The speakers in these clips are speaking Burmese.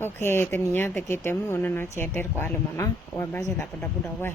okay tenia te ketemu na na che ter kwa lo mana wa ba je da pa da bu da wa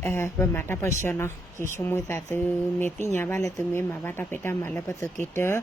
eh pa ma ta pa shona ki shumu ta tu me ti nya ba le tu me ma ba ta pe ta ma le pa tu ke te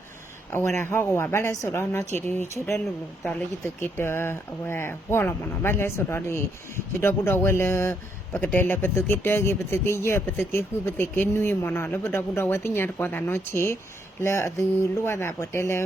awara ho ko wa bale so lo no chi ri che de lu lu ta le yit ke de awa ho lo mo no bale so lo de chi do bu do we le pa ke de le pa tu ke de ge pa tu ke ye pa tu ke hu pa tu ke nu mo no le bu do bu do we ti nya ko da no chi le adu lu wa da po de le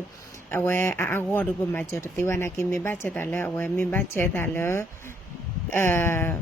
awa a a go du bu ma che de ti wa na ki me ba che da le awa me ba che da le eh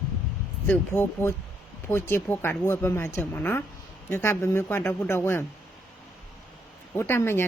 tu po po po che po ka ru pa ma che mo no ငါကဘမေကွာတော့ဘူးတော့ဝဲ กี้เตอเอาไว้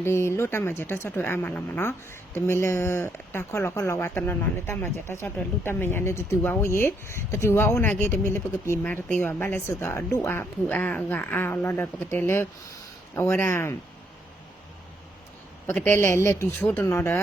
หัวเรามั้งเนาะบ้านเลยสุดแล้วดิจุดดับปะดับไว้เลยปกติแล้วปะตะกี้เตอกี่ปะตะกี้เยอะปะตะกี้คือปะตะกี้นุ่ยมั้งเนาะแล้วปะดับปะดับไว้ที่ญาติกว่าแต่เนาะเชแล้วดูลู่ว่าแต่ปะเตแล้ว အဝဲအာအောဒုပမာချတတိဝနာကိမေဘချက်တယ်လဲအဝဲမေဘချက်တယ်လဲအဲသူဖိုးဖိုးဖိုးချဖိုးကတ်ဝပမာချက်မနော်ငါကဘမေကွာတော့ဘူးတော့ဝဲဥတမညာဒီလုတမချက်တဆတ်ထွေအမလာမနော်တမီလေတာခေါ်လခေါ်လဝတနနော်နေတမချက်တဆတ်ထွေလုတမညာနေတူဝါဝရေတူဝါအိုနာကေတမီလေပကပြေမာတတေဝဘာလဲဆိုတော့အဒုအာဖူအာဂါအာလောဒပကတဲလေအဝရ ပကတဲလေလက်တူချိုးတနော်ဒါ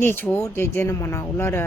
နေချိုးကြကြနမနာဦးလာဒါ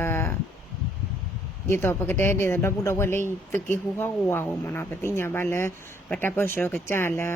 ဒီတော့ပကတဲတဲ့တော့ဘူးတော့ဝဲလေးတကီဟူဟောဝါဟောမနာပတိညာပါလဲပတပရှောကကြလာ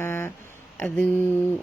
အ သူ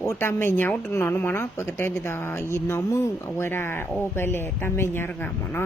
အိုတမဲညောင်းတနော်မနာပကတဲတဲ့ยีနမှုအဝဲတာအိုပဲလေတမဲညာရကမနာ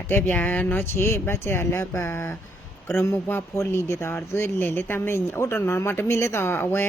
အတဲပြနော်ချေဘတ်ချလဲပါကရမဘဖိုလီဒီတာဇွေလေလေတမဲအိုတနော်မတမီလေတော့အဝဲ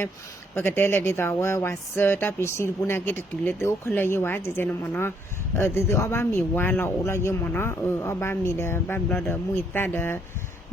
ပကတဲလေဒီတာဝဲဝါစတာပစီပူနာကေတူလေတိုခလယေဝါကြကြနမနော်အဲဒီဒီအဘမီဝါလောလာယေမနော်အဘမီဒဘဘလဒမွေတဒ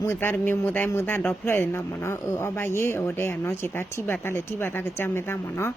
မူတာမီမူတိုင်းမူတာတော့ဖလဲနော်မနော်အော်ဘာရေဟိုတဲ့နော်ချီတာထိပါတာလေထိပါတာကကြမဲ့တာမနော်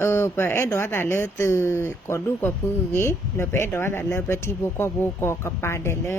အော်ပဲအဲ့တော့တာလေသူကောဒုကဖူးကြီးလေပဲတော့တာလေပဲထိဖို့ကောဖို့ကောကပါတယ်လေ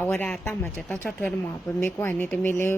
အဝရတာမချတာချထွဲမဘမေကွိုင်းနေတမီလေ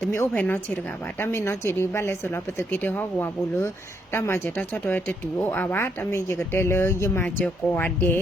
တမီအိုဖဲနော်ချီတကပါတမီနော်ချီဒီဘတ်လဲဆိုတော့ပတကီတဟောကွာဘူးလို့တမချတာချထွဲတတူအဝါတမီရကတဲလေယမချကောအဒေ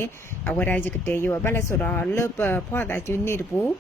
အဝရရကတဲယောဘတ်လဲဆိုတော့လေပဖောတာချူနေတဘူး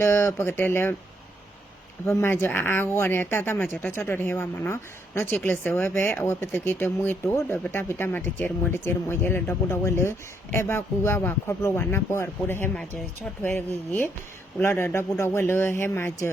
လေပကတဲလဲဘမကြအာအာကိုနဲ့တတမကြတချတော်တဲ့ဟဲဝမနော်နော်ချစ်ကလစဝဲပဲအဝပတကိတမွေတိုဒပတပတမတချေမွန်တချေမွေရလဒပဒဝဲလေအဘကူဝဝခပလဝနာပေါ်ပူတဲ့ဟဲမကြချော့ထွဲကြီးဥလာဒပဒဝဲလေဟဲမကြ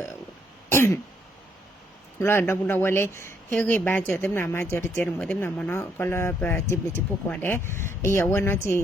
ဥလာဒပဒဝဲလေဟဲဂိဘာကြတမနာမကြတချေမွေတမနာမနော်ကလပချစ်ချစ်ပုကွာတဲ့အေယဝနော်ချစ်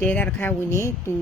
တဲရခါဝင်းနေသူ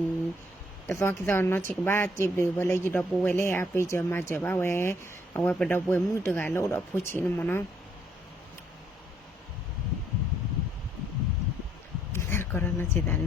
တဖကိသောနော်ချစ်ဘာจิบလေဝဲလေကြတော့ပဝဲလေအပေးကြမှာကြပါဝဲအဝဲပတော့ပွဲမှုတကလို့တော့ဖို့ချီနမနော်ဒါကရနာချီတယ်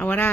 အဝရာ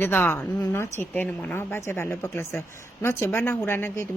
ဒီတော့နော်ချီတဲ့နမနော်ဘာချတာလဲပကလစနော်ချီဘာနာဟူရနာကေတ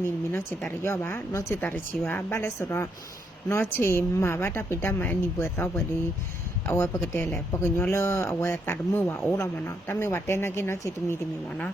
မီမီနော်ချီတာရောပါနော်ချီတာချီပါဘာလဲဆိုတော့နော်ချီမှာဘာတပိတမအနိဘွယ်တော့ပွဲဒီအဝဲပကတဲ့လေပကညောလအဝဲတတ်မဝအိုးတော့မနော်တမေဝတဲနာကိနော်ချီတမီတမီမနော်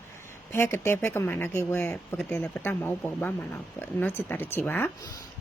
ဖဲကတဲ့ဖဲကမနာကေဝဲပကတဲ့လေပတမောပေါ်ပါမနော်နော်ချီတာချီပါ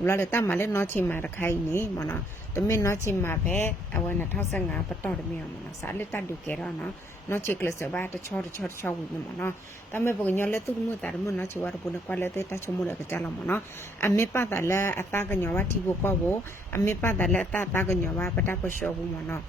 လာလေတမလေနော်ချီမာတခိုင်နေမနော်တမင်နော်ချီမာဖဲအဝဲ2015ပတော့တမီမနော်စာလက်တတ်ဒူကေရောနော် နော်ချီကလစဘာတချောတချောတချောဝင်မနော်တမေပကညောလေသူမှုတာမှုနော်ချီဝါပုန်ကွာလေတချမှုလေကကြလာမနော်အမေပတ်တာလေအတာကညောဝတီဘကောဘောအမေပတ်တာလေအတာတာကညောဝပတပရှောဘူးမနော်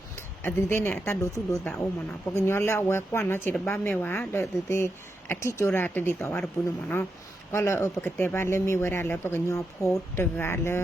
အဒီတဲ့နဲ့အတဒိုသူဒိုတာအိုမနော်ပကညောလေအဝဲကွာနော်ချီတပါမဲဝါတဲ့ဒီတဲ့အထိကြိုရာတတိတော်ဝါပုနမနော်ကလအပကတဲ့ပါလေမီဝရလေပကညောဖိုးတကလေ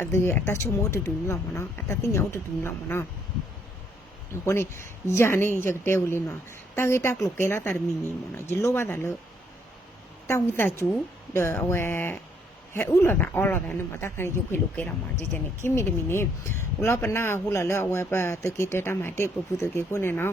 အဒီအတချမိုးတူလောက်မနော်အတတိညောတူလောက်မနော် ကိုနေယာနေရတဲ့ဦးလေးနော်တာဂေတာကလုကေလာတာမီမီမနော်ဂျလိုဝါတာလို့တာဝိတာကျူတဲ့အဝဲဟဲဥလာတာအော်လာတာနမတာခန်ယူခွေလုကေလာမှာကြည်ကြနေခိမီတမီနေဟူလာပနာဟူလာလေအဝဲပတကေတတမတေပပူတကေကိုနေနော်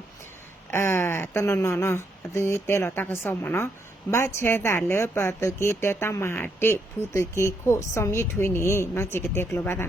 အဲတနနနအဒီတဲလာတာကဆောမနော်ဘာချဲတာလေပတကေတတမဟာတေဖူတကေကိုစောမြထွေးနေနော်ကြည်ကတဲ့ကလောပါတာ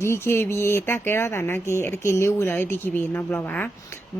နော်အရကီလောလေပယောကလာနော်ဘလဘာဘာချဲတာလေ DKB တက်ကြရတာနာကေအကေလေးဝီလာလေ DKB နော်ဘလပါ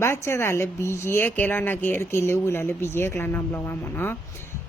ဘာချက်တာလေ BG ရဲ့ကဲလာနာကေအကေလေးဝီလာလေ BG ရဲ့ကလာနော်ဘလပါမနော်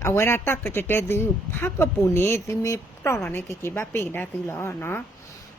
အဝဲရတက်ကြတဲ့သူဖကပူနေသူမေတော့လာနေကေကေဘာပိဒါသူလောနော်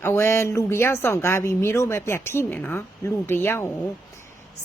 အဝဲလူတယောက်ဆောင်ကားပြီးမင်းတို့ပဲပြတ်ထိမယ်နော်လူတယောက်ကို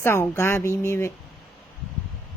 ဆောင်ကားပြီးမင်းပဲ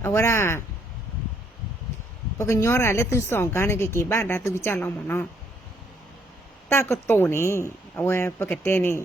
အဝဲရပကညောရလေသူဆောင်ကားနေကေကေဘာဒါသူကြလောက်မနော် ตากโตนี่เอาไว้ปกตินี่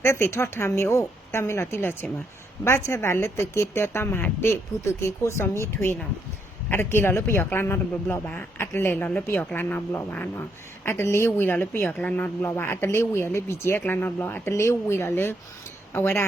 แต่ติทอดทำมีโอตามิลาติลาเชมาบ้าชะดาเลตเกเตตามหาเตผู้ตเกโคสมีทวีนาอัตเกเราเลปยอกลานนอนบลอบาอัตเลเราเลปยอกลานนอนบลอบาเนาะอัตเลวีเราเลปยอกลานนอนบลอบาอัตเลวีเราเลปีเจกลานนอนบลออัตเลวีเราเลเอาไว้ได้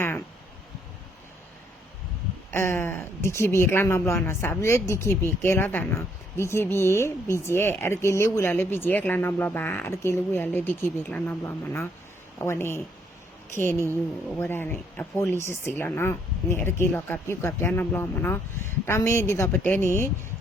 လီစစီလာနော်နေအရကေလောကပြုတ်ကပြန်နဘလမနော်တမေဒီတော့ပတဲနေ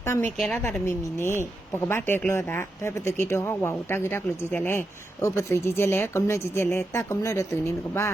တမေကဲလာတာတမီမီနေပကဘာတက်လောတာဖဲပတကီတော့ဟောဝါဦးတာဂီတာကလိုကြည့်ကြလဲဥပစီကြည့်ကြလဲကမ္လကြည့်ကြလဲတကမ္လတဲ့သူနေကဘာ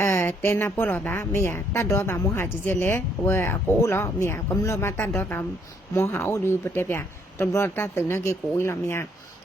အဲတဲနာပေါ်လာတာမေယတတ်တော့တာမောဟာကြည့်ကြလဲဝဲအကိုလောမေယကမ္လမတတ်တော့တာမောဟာအိုဒီပတဲပြတဘရတတ်တဲ့နကေကိုလာမေယ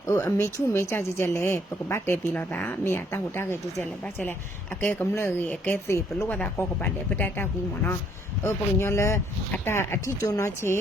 အိုအမေချုမေချကြည့်ကြလဲပကဘာတဲပြီလာတာမေယတဟိုတာကေကြည့်ကြလဲဘာချက်လဲအကဲကမ္လရေအကဲစီပလို့ဝတာကောကပါလေပတဲတာကူမနော်အိုပကညောလဲအတာအထီကျုံတော့ချေ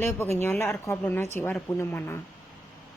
လေပကညောလဲအခေါပလို့နော်ချေဝရပူနမနော်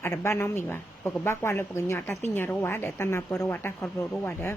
ada ba no mi ba poko ba kwa le poko nya ta ti nya ro wa de ta na po ro wa ta kho ro wa de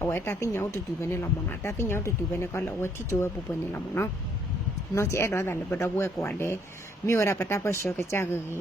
awe ta ti nya u tu tu be ne la mo na ta ti nya u tu tu be ne ko le we ti jo we pu pu ne la mo no no chi e do da le ba do we ko wa de mi wa da pa ta pa sho ke cha ge gi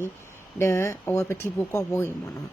de awe pa ti bu ko bo yi mo no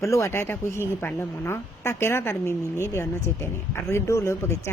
ဘလို့အတိုက်တခုရှိပါလဲမနော်တကယ်ရတာမီမီနေတယ်နော်ချစ်တယ်အရီဒိုလို့ပကကြ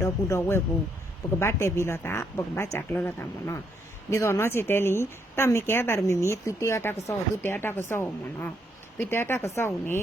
တော့ဘူးတော့ဝဲဘူးပကပတ်တယ်ပြီးတော့တာပကပတ်ကြကလောတာမနော် ဒီတော့နော်ချစ်တယ်လီတမီကဲတာမီမီသူတရားတကဆောသူတရားတကဆောမနော်သူတရားတကဆောနေ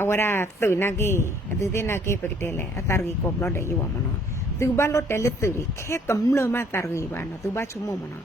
အဝရသူနာကြီးအသူတင်နာကြီးပကတယ်လေအတာကြီးကောဘလို့တယ်ယူမနော်သူဘာလို့တယ်လက်သူခဲကမလမတာကြီးပါနော်သူဘာချုံမမနော်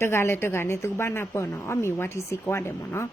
တကလည်းတကနဲ့သူဘာနာပေါ်နော်အမီဝါတီစီကွာတယ်မနော်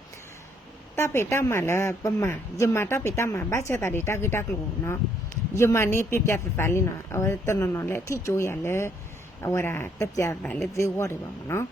တပိတမလည်းပမယမတပိတမဘာချက်တာဒီတကိတကလို့နော်ယမနေပြပြတတလေးနော်အဝတနနလည်းထိချိုးရလဲ အဝရတပြတာလည်းသေဝတယ်ပါမနော်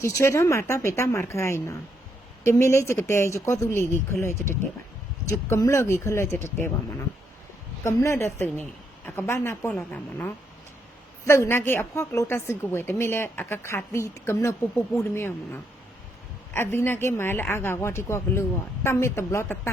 ဒီချွေတော့မှာတပိတမခိုင်းနော်တမီလေးချကတဲ့ချကောသူလီကြီးခလွဲချတဲ့တဲ့ပါချကမလကြီးခလွဲချတဲ့တဲ့ပါမနော်ကမလတဲ့သူနေအကဘာနာပေါ်လာတာမနော်သူနာကေအဖောက်လို့တဆကဝဲတမီလေးအကခါတီကမလပူပူပူတမီမနော်အဒီနာကေမိုင်လာအာဂါဝတိကောကလူဝတမေတဘလတတ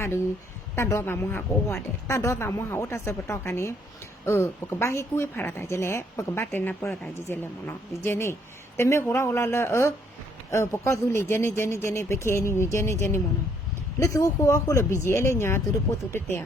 ဒူတဒေါတာမဟာကိုဝတဲ့တဒေါတာမဟာဩတဆပတော့ကနေเออปกบะฮิกุဖာရတာကြလေပကဘတဲ့နပေါ်တာကြကြလေမနော်ဒီကျနေတမေခေါရဟလာလเออเออปกသူလေကျနေကျနေကျနေပကေနီကျနေကျနေမနော်လသူခုအခုလဘီဂျီအလေညာသူတို့ပို့သူတက်တဲ့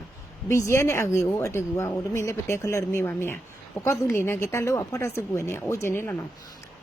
ဘီဂျီနဲ့အဂေအိုအတကူဝါအိုတမေလေပတဲခလရမေပါမေပကသူလေနာကေတလောအဖော်တစကွေနဲ့အိုကျနေလနော်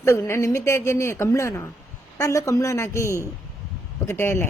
သူနနိမတဲ့ကျနေကမလနော်တလကမလနာကေပကတဲ့လေ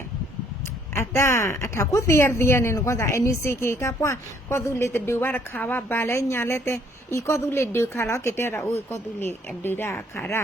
ata atha ko thiar dia nen ko da nic ke ka pwa ko du le de wa kha wa ba le nya le te i ko du le de kha la ke te ra o ko du le de ra kha ra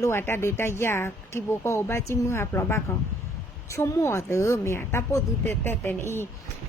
lo ata de ta ya ki bo ko ba chi mu ha plo ba ko ชั่วโมงเดิมเนี่ยตาปวดดูแต่แต่แต่นี่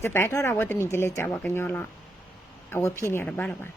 จะแปลทอดเราว่าตนิจะเลยจะว่ากันยอละเอาว่าพี่เนี่ยระบ้าระบ้า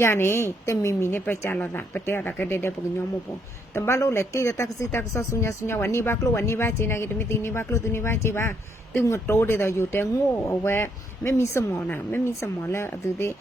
ยาเนี่ยแต่มีมีเนี่ยไปจานเราละไปเตะเราก็ได้ได้ปกยอมโมโป တဘလို့လေတိတက်စီတက်ဆဆူညာဆူညာဝနိဘကလို့ဝနိဘချေနာကတမီတိနိဘကလို့သူနိဘချေပါသူငတိုးတဲ့တော့ယူတဲ့ငို့အဝဲမမီစမောနာမမီစမောလဲအသူတဲ့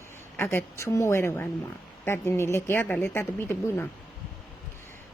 အကချုံမဝဲတယ်ဝမ်းမှာတတ်တင်လေကရတာလေတတ်တပိတပုနော်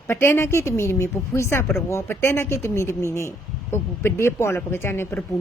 ပတဲနာကိတမီတမီပဖွိစပရဝပတဲနာကိတမီတမီနေပပဒေပေါ်လပကချနေပရပူ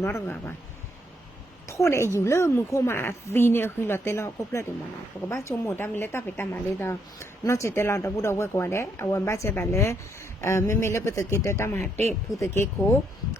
နော်တော့ပါထိုးနေယူလမှုခမအသီးနေခိလတဲလောက်ကိုပလက်တယ်မနော်ပကဘာချုံမတမလဲတပ်ပိတမလေးတော့နော်ချစ်တဲလောက်တပုတော့ဝက်ကွာတယ်အဝဘချက်တယ်လေအမေမေလပတကေတတမဟာတေဖုတကေကို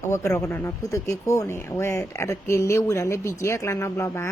အဝကရောကနော်ဖုတကေကိုနေအဝအရကေလေးဝရလေဘီဂျီကလနော်ဘလပါ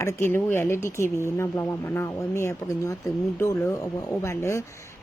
အရကေလေးဝရလေဒီကေဘီနော်ဘလဝမနော်ဝမေပကညောတမီဒိုလောအဝအိုဘာလေ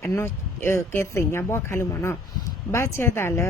အနော်ကဲသိညာဘောခါလို့မနော်ဘာချက်တယ်လေ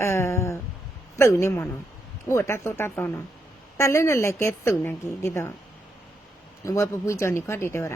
အဲတူနေမနော်ဟိုတတ်တော့တတ်တော့နော် တလည်းနဲ့လည်းကဲတူနေကြီးဒီတော့ဝပပူကြောင့်ဒီခွတ်တေတော့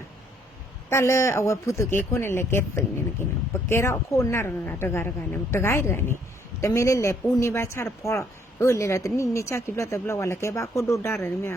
တလည်းအဝဖုတကေခုနဲ့လည်းကဲတူနေနေကိနော်ပကေတော့ခုနာရနာတကားတကားနဲ့တကိုက်တကနေတမီလေးလေပူနေပါချတ်ဖောဟိုလေတနိနေချကိဘလတဘလဝလာကေဘာကိုဒိုဒါရနေမြာ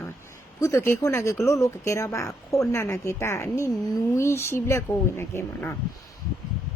ဖုတကေခုနာကေကလိုလိုကေရပါခုနာနာကေတာနိနူးရှိဘလက်ကိုဝင်နေကေမနော်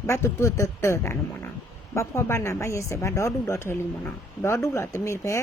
ဘာတူတူတတတာနမနော်ဘာဖောဘာနာဘာယေစဘာဒေါ်ဒူဒေါ်ထွေလီမနော်ဒေါ်ဒူလာတမီပဲ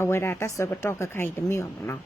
အဝဲတာတဆဘတော့ကခိုင်တမီရောမနော်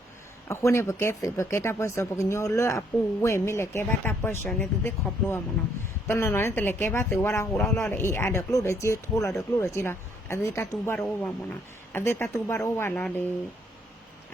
အခုနေပကဲပကဲတာပတ်စပကညောလအပူဝဲမိလေကဲဘာတာပတ်စနေတိခေါပလို့မနော်တနနော်တလေကဲဘာတေဝရာဟိုလောလောလေအေအာဒကလို့တဲ့ချီထိုးလာဒကလို့တဲ့ချီလာအသေးတတူဘာရောဝမနော်အသေးတတူဘာရောဝလာလေ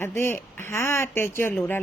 အသေးဟာတဲကျလို့လာ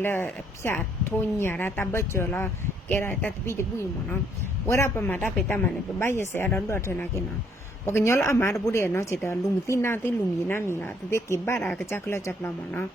ဖြတ်ထိုးညာတာတပတ်ကျလာကဲရတတပိတပူမနော်ဝရပမာတပေတမနေဘာရစေအတော်တော်ထနာကိနော် ပကညောလအမာတပုတဲ့နော်ချစ်တယ်လူမသိနာသိလူမြင်နာမြင်လာတိကေဘာရာကကြကလကြပလာမနော်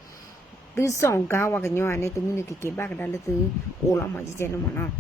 သူဆောင်ကားဝကညောအနေသူမိနေကေကေဘကဒါလသူအိုလာမကြီးကျဲနော်မနော်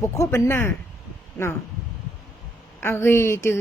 ပခုပနာနော်အဂေတူ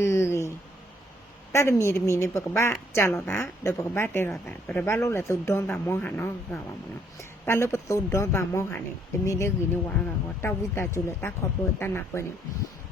တတ်မီတမီနေပကဘာကြာလို့တာဒပကဘာတဲရတာပရဘာလို့လဲသူဒွန်တာမောဟာနော်ကပါမနော်တလပသူဒွန်တာမောဟာနေတမီလေးကြီးနေဝါကတော့တဝိတာကျူလေတခေါ်ပေါ်တနာပွဲနေ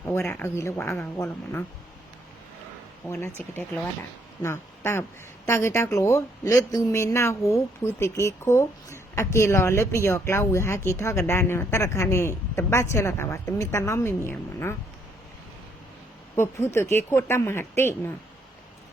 အဝရအဂေလေဝါကတော့လောမနော် ဟောနာချစ်တဲ့ကလောတာနော်တာတာကတကလောလေသူမေနာဟုဖူတကေခိုအကေလောလေပယောကလာဝေဟာကေထောကဒါနေတရခါနေတပတ်ချဲလာတာပါတမီတနောမမီမီမနော်ပဖူတကေခိုတမဟာတေနော်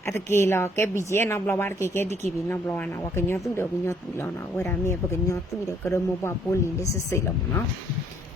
အတကေလောကဲဘီဂျီနော်ဘလဝါကေကေဒီကီဘီနော်ဘလဝါနော်ဝကညောတူတယ်ကညောတူလောနော်ဝေရာမီပကညောတူတယ်ကရမောပွားပိုလီလေးစစ်စစ်လောမနော်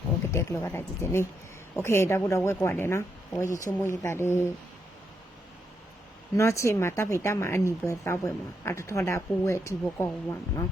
ဟောကတဲ့ကလောကတာကြည့်နေโอเคဒါဘူးတော့ဝဲကွာတယ်နော်ဝဲကြီးချုံမွေးတာဒီနော်ချီမှာတပ်ဖိတမှာအနီပဲတော က်ပဲမှာအတထောဒါပူဝဲဒီဘောကောဝါမနော်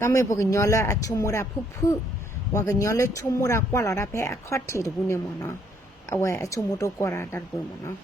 တမေပကညောလာအချုံမရာဖုဖုဝကညောလေချုံမရာကွာလာတာဖဲအခေါတ်တီတဘူးနေမနော်အဝဲအချုံမတော့ကွာတာတတ်ပွဲမနော်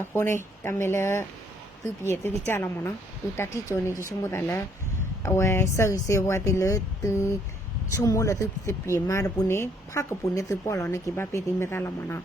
အခုနေတမေလေသူပြေသူကြလာမနော်သူတတိချိုနေချုံမတယ်လေအဝဲဆောက်စေဝတ်တယ်လေသူချုံမလေသူပြေမာတဘူးနေဖကပူနေသူပေါ်လာနေကိဘပေတိမတလာမနော်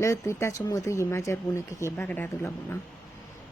လေသူတချုံမသူယ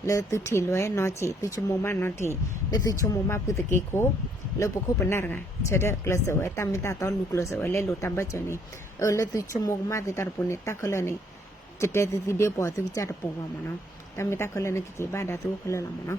မချက်ဘူးနေကေကေဘကဒါသူလာမနော် le tu thi lue no chi tu chumo ma no thi le tu chumo ma pu te ke ko le po ko panar ga che de kle so e ta mi ta to lu kle so e le lo ta ba che ni e le tu chumo ma ti ta pu ne ta khle ni che te ti ti de po tu cha ta po ma ma no ta mi ta khle ni ki ki ba da tu khle la ma no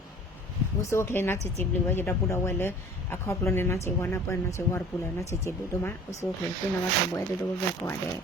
ဝဆိုကလေနာချစ်ချစ်ဘလဝရဒပူဒဝဲလေအခါပလနေနာချေဝနာပနာချေဝရပူလေနာချစ်ချစ်ဘဒမဝဆိုကလေကိနာဝတ်ဘွဲတေတော့ဘကွာတဲ့